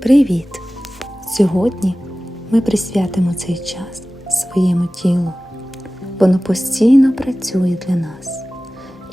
Привіт! Сьогодні ми присвятимо цей час своєму тілу. Воно постійно працює для нас.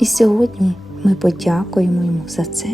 І сьогодні ми подякуємо йому за це.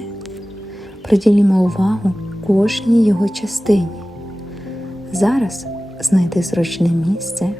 Приділімо увагу кожній його частині. Зараз знайди зручне місце,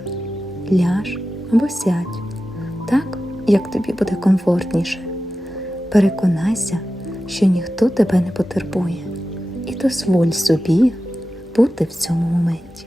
ляж або сядь, так, як тобі буде комфортніше. Переконайся, що ніхто тебе не потерпує, і дозволь собі бути в цьому моменті.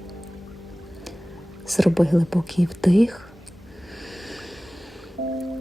Зроби глибокий вдих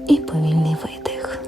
і повільний видих.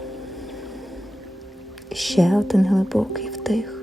Ще один глибокий вдих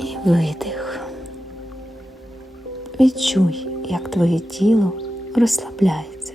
і видих. Відчуй, як твоє тіло розслабляється.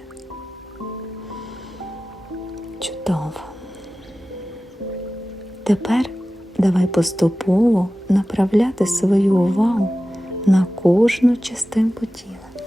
Чудово. Тепер давай поступово направляти свою увагу на кожну частинку тіла,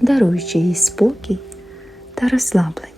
даруючи їй спокій та розслаблення.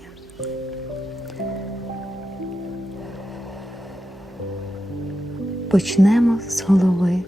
Почнемо з голови.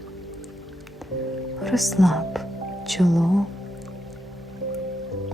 Розслаб чоло,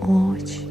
очі,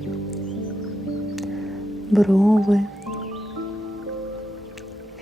брови,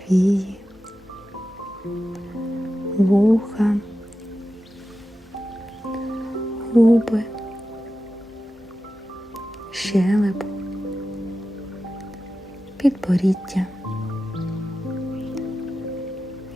вії, вуха, губи, щелепу, підборіддя.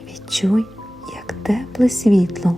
Відчуй, як тепле світло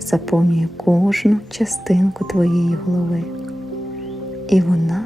заповнює кожну частинку твоєї голови, і вона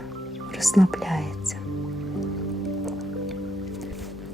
розслабляється.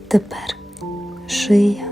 Тепер шия,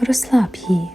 розслаб її,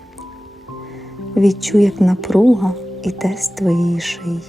відчуй, як напруга іде з твоєї шиї.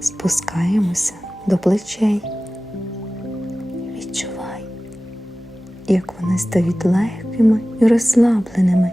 Спускаємося до плечей. Відчувай, як вони стають легкими і розслабленими.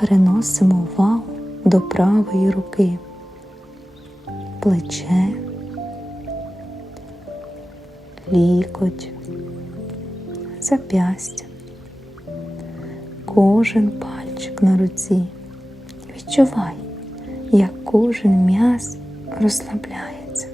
Переносимо увагу до правої руки, плече, лікоть, зап'ястя, кожен пальчик на руці. Відчувай, як кожен м'яз розслабляється.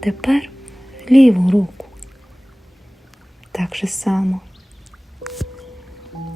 Тепер ліву руку. Так же само.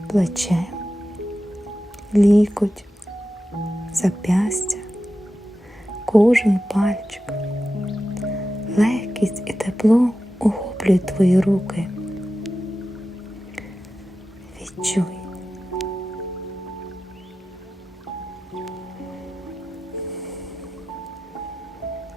Плече, лікоть, зап'ястя, кожен пальчик, легкість і тепло охоплюють твої руки. Відчуй.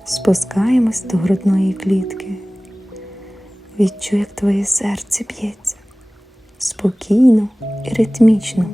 Спускаємось до грудної клітки. Відчуй, як твоє серце б'ється спокійно і ритмічно.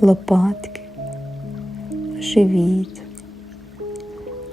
Лопатки, живіт.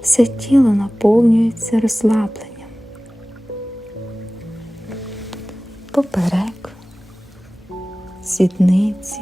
Все тіло наповнюється розслабленням. Поперек, сідниці.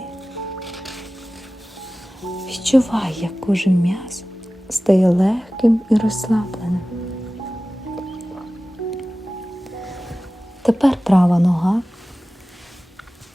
Відчувай, як кожен м'яз стає легким і розслабленим. Тепер права нога,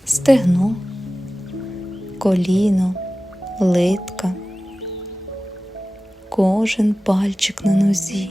стегно, коліно, литка, кожен пальчик на нозі.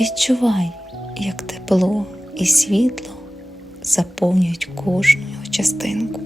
Відчувай, як тепло і світло заповнюють кожну його частинку.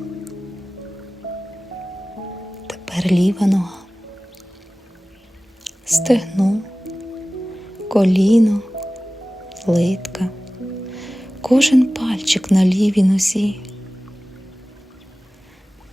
Тепер ліва нога, стегно, коліно, литка, кожен пальчик на лівій нозі.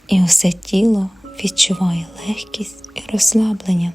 І усе тіло відчуває легкість і розслаблення.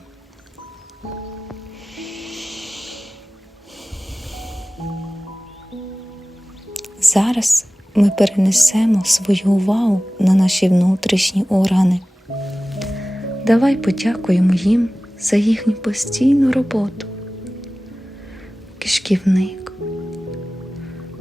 Зараз ми перенесемо свою увагу на наші внутрішні органи. Давай подякуємо їм за їхню постійну роботу. Кишківник,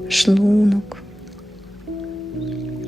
шлунок,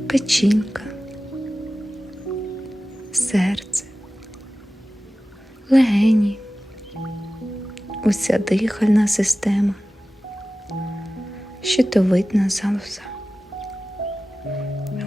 печінка, серце, легені, уся дихальна система, щитовидна залоза,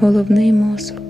головний мозок.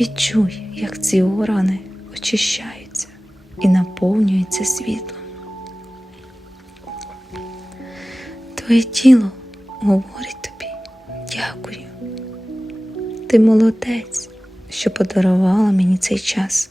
Відчуй, як ці органи очищаються і наповнюються світлом. Твоє тіло говорить тобі дякую. Ти молодець, що подарувала мені цей час.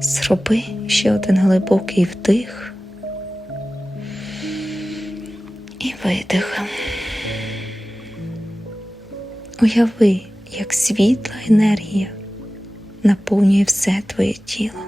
Зроби ще один глибокий вдих і видих. Уяви, як світла енергія наповнює все твоє тіло.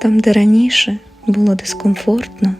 Там, де раніше було дискомфортно,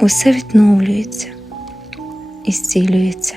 усе відновлюється і зцілюється.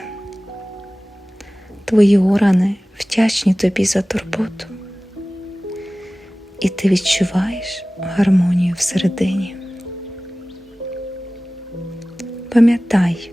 Твої органи вдячні тобі за турботу, і ти відчуваєш гармонію всередині. Пам'ятай,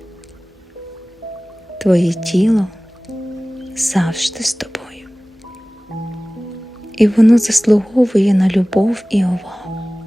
твоє тіло завжди з тобою, і воно заслуговує на любов і увагу.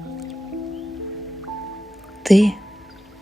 Ти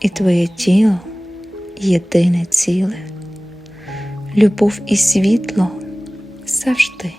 і твоє тіло єдине ціле, любов і світло завжди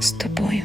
з тобою.